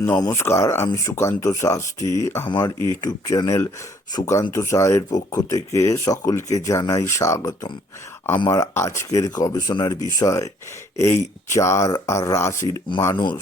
নমস্কার, আমি সুকান্ত শাস্ত্রী। আমার ইউটিউব চ্যানেল সুকান্ত সাহের পক্ষ থেকে সকলকে জানাই স্বাগতম। আমার আজকের গবেষণার বিষয়, এই চার আর রাশির মানুষ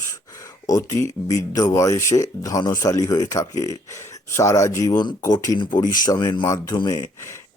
অতি বৃদ্ধ বয়সে ধনশালী হয়ে থাকে। সারা জীবন কঠিন পরিশ্রমের মাধ্যমে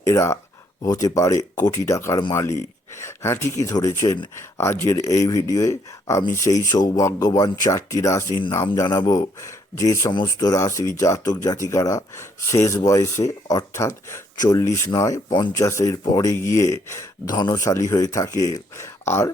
এরা হতে পারে কোটি টাকার মালিক। হ্যাঁ ঠিকই ধরেছেন। আজকের এই ভিডিওয়ে আমি সেই সৌভাগ্যবান চারটি রাশির নাম জানাব। যে সমস্ত রাশির জাতক জাতিকারা শেষ বয়সে, অর্থাৎ চল্লিশ নয়, পঞ্চাশের পরে গিয়ে ধনশালী হয়ে থাকে। আর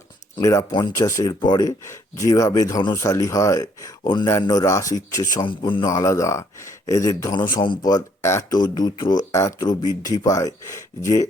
এরা পঞ্চাশের পরে যেভাবে ধনশালী হয়, অন্যান্য রাশির চেয়ে সম্পূর্ণ আলাদা। এদের ধনসম্পদ এত দ্রুত, এত বৃদ্ধি পায় যে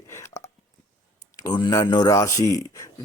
অন্যান্য রাশি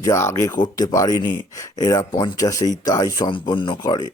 যা আগে করতে পারেনি, এরা পঞ্চাশেই তাই সম্পন্ন করে।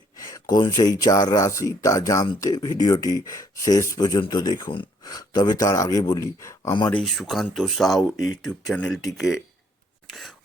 কোন সেই চার রাশি তা জানতে ভিডিওটি শেষ পর্যন্ত দেখুন। তবে তার আগে বলি, আমার এই সুকান্ত সাউ ইউটিউব চ্যানেলটিকে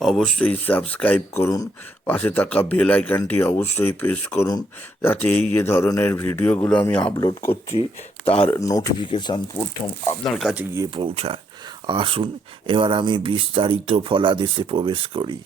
অবশ্যই সাবস্ক্রাইব করুন। পাশে থাকা বেল আইকনটি অবশ্যই প্রেস করুন, যাতে এই যে ধরনের ভিডিওগুলো আমি আপলোড করছি, তার নোটিফিকেশান প্রথম আপনার কাছে গিয়ে পৌঁছায়। আসুন, এবার আমি বিস্তারিত ফলাদেশে প্রবেশ করি।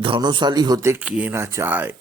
ধনশালী হতে কে না চায়?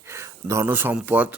ধনসম্পদ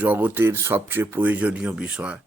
জগতের সবচেয়ে প্রয়োজনীয় বিষয়।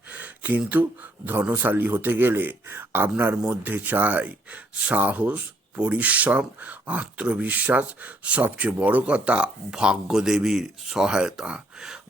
কিন্তু ধনশালী হতে গেলে আপনার মধ্যে চাই সাহস পরিশ্রম, আত্মবিশ্বাস, সবচেয়ে বড় কথা ভাগ্যদেবীর সহায়তা।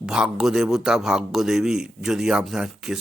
ভাগ্যদেবতা ভাগ্যদেবী যদি আপনাকে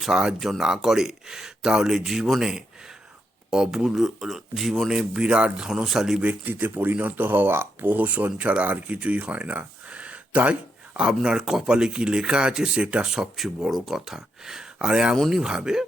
সাহায্য না করে, তাহলে জীবনে অবুল, জীবনে বিরাট ধনশালী ব্যক্তিতে পরিণত হওয়া প্রহসন ছাড়া আর কিছুই হয় না। তাই আপনার কপালে কি লেখা আছে সেটা সবচেয়ে বড় কথা। আর এমনইভাবে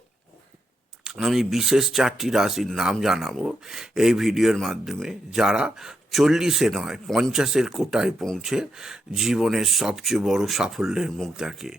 আমি বিশেষ চারটি রাশির নাম জানাব এই ভিডিওর মাধ্যমে, যারা চল্লিশে নয়, পঞ্চাশের কোটায় পৌঁছে জীবনের সবচেয়ে বড় সাফল্যের মুখ দেখে।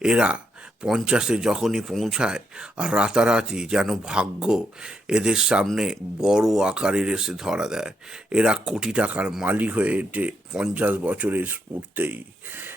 এরা পঞ্চাশে যখনই পৌঁছায়, আর রাতারাতি যেন ভাগ্য এদের সামনে বড় আকারের এসে ধরা দেয়। এরা কোটি টাকার মালিক হয়ে এটে পঞ্চাশ বছরের স্ফূর্তেই।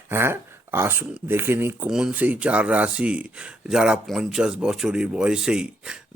হ্যাঁ? আসুন, দেখে নিই কোন সেই চার রাশি যারা পঞ্চাশ বছরের বয়সেই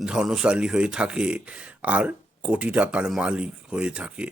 ধনশালী হয়ে থাকে আর কোটি টাকার মালিক হয়ে থাকে।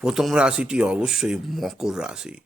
প্রথম রাশিটি অবশ্যই মকর রাশি।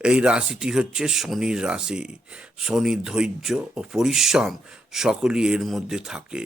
এই রাশিটি হচ্ছে শনির রাশি। শনির ধৈর্য ও পরিশ্রম সকলই এর মধ্যে থাকে।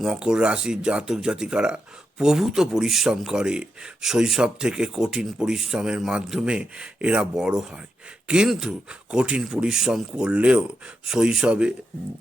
মকর রাশির জাতক জাতিকারা প্রভূত পরিশ্রম করে। শৈশব থেকে কঠিন পরিশ্রমের মাধ্যমে এরা বড় হয়। কিন্তু কঠিন পরিশ্রম করলেও শৈশবে,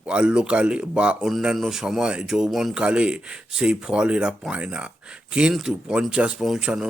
বাল্যকালে বা অন্যান্য সময়, যৌবনকালে সেই ফল এরা পায় না। কিন্তু পঞ্চাশ পৌঁছানো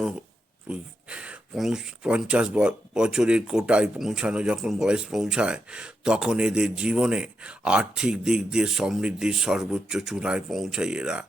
পঞ্চাশ বছরের কোটায় পৌঁছানো যখন বয়স পৌঁছায়, তখন এদের জীবনে আর্থিক দিক দিয়ে সমৃদ্ধির সর্বোচ্চ চূড়ায় পৌঁছায় এরা।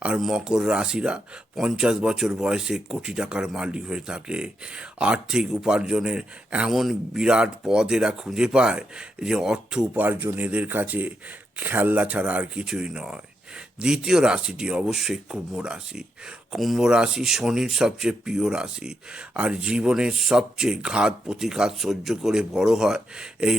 আর মকর রাশিরা পঞ্চাশ বছর বয়সে কোটি টাকার মালিক হয়ে থাকে। আর্থিক উপার্জনের এমন বিরাট পদ এরা খুঁজে পায় যে অর্থ উপার্জন এদের কাছে খেলনা ছাড়া আর কিছুই নয়। দ্বিতীয় রাশিটি অবশ্যই কুম্ভ রাশি। কুম্ভ রাশি শনির সবচেয়ে প্রিয় রাশি আর জীবনের সবচেয়ে ঘাত প্রতিঘাত সহ্য করে বড় হয় এই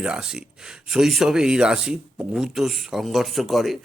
রাশি। শৈশবে এই রাশি বহুত সংঘর্ষ করে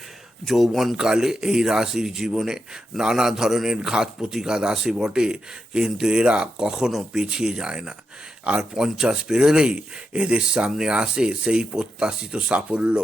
যৌবনকালে এই রাশির জীবনে নানা ধরনের ঘাত প্রতিঘাত আসে বটে, কিন্তু এরা কখনো পিছিয়ে যায় না। আর পঞ্চাশ পেরোলেই এদের সামনে আসে সেই প্রত্যাশিত সাফল্য,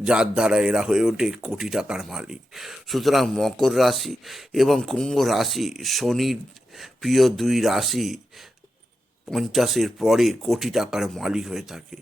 যার দ্বারা এরা হয়ে ওঠে কোটি টাকার মালিক। সুতরাং মকর রাশি এবং কুম্ভ রাশি শনির প্রিয় দুই রাশি পঞ্চাশের পরে কোটি টাকার মালিক হয়ে থাকে।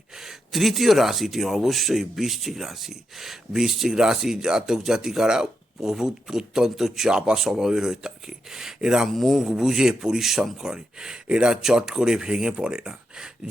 তৃতীয় রাশিটি অবশ্যই বৃশ্চিক রাশি। বৃশ্চিক রাশি জাতক জাতিকারা প্রভু অত্যন্ত চাপা স্বভাবের হয়ে থাকে। এরা মুখ বুঝে পরিশ্রম করে। এরা চট করে ভেঙে পড়ে না।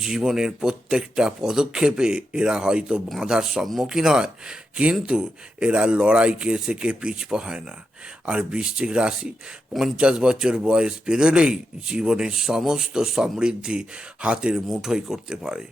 জীবনের প্রত্যেকটা পদক্ষেপে এরা হয়তো বাঁধার সম্মুখীন হয়, কিন্তু এরা লড়াইকে থেকে পিছপা হয় না। আর বৃশ্চিক রাশি পঞ্চাশ বছর বয়স পেরোলেই জীবনের সমস্ত সমৃদ্ধি হাতের মুঠোই করতে পারে।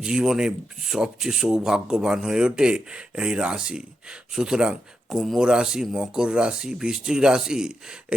জীবনে সবচেয়ে সৌভাগ্যবান হয়ে ওঠে এই রাশি। সুতরাং কুম্ভ রাশি, মকর রাশি, বৃশ্চিক রাশি,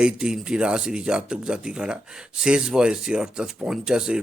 এই তিনটি রাশির জাতক জাতিকারা শেষ বয়সে অর্থাৎ পঞ্চাশের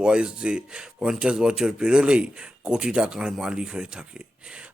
বয়সে পঞ্চাশ বছর পেরোলেই কোটি টাকার মালিক হয়ে থাকে।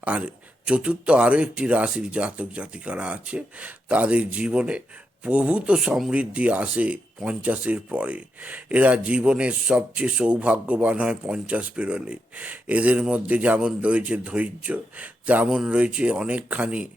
আর চতুর্থ আরও একটি রাশির জাতক জাতিকারা আছে, তাদের জীবনে প্রভূত সমৃদ্ধি আসে পঞ্চাশের পরে। এরা জীবনের সবচেয়ে সৌভাগ্যবান হয় পঞ্চাশ পেরোলে। এদের মধ্যে যেমন রয়েছে ধৈর্য, তেমন রয়েছে অনেকখানি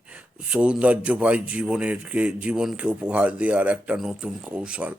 সৌন্দর্য পায় জীবনেরকে, জীবনকে উপহার দেওয়ার একটা নতুন কৌশল।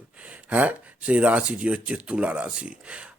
হ্যাঁ? সেই রাশিটি হচ্ছে তুলা রাশি।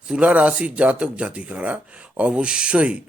তুলা রাশির জাতক জাতিকারা অবশ্যই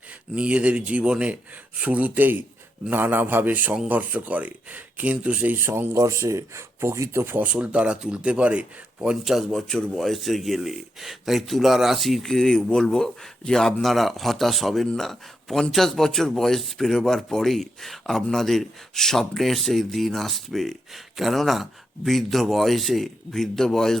নিজেদের জীবনে শুরুতেই নানাভাবে সংঘর্ষ করে। কিন্তু সেই সংঘর্ষে প্রকৃত ফসল তারা তুলতে পারে পঞ্চাশ বছর বয়সে গেলে। তাই তুলা রাশিকে বলব যে আপনারা হতাশ হবেন না। পঞ্চাশ বছর বয়স পেরোবার পরেই আপনাদের স্বপ্নের সেই দিন আসবে। কেননা বৃদ্ধ বয়সে, বৃদ্ধ বয়স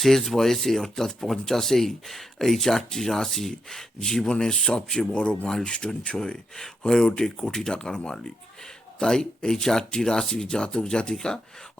শেষ বয়সে, অর্থাৎ পঞ্চাশেই এই চারটি রাশি জীবনের সবচেয়ে বড় মাইলস্টোন ছয়ে, হয়ে ওঠে কোটি টাকার মালিক। তাই এই চারটি রাশির জাতক জাতিকা,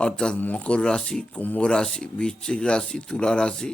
অর্থাৎ মকর রাশি, কুম্ভ রাশি, বৃশ্চিক রাশি, তুলা রাশি,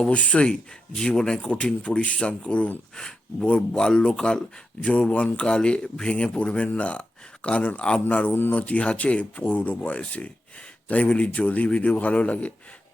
অবশ্যই জীবনে কঠিন পরিশ্রম করুন। বাল্যকাল, যৌবনকালে ভেঙে পড়বেন না, কারণ আপনার উন্নতি আছে পৌর বয়সে। তাই বলি, যদি ভিডিও ভালো লাগে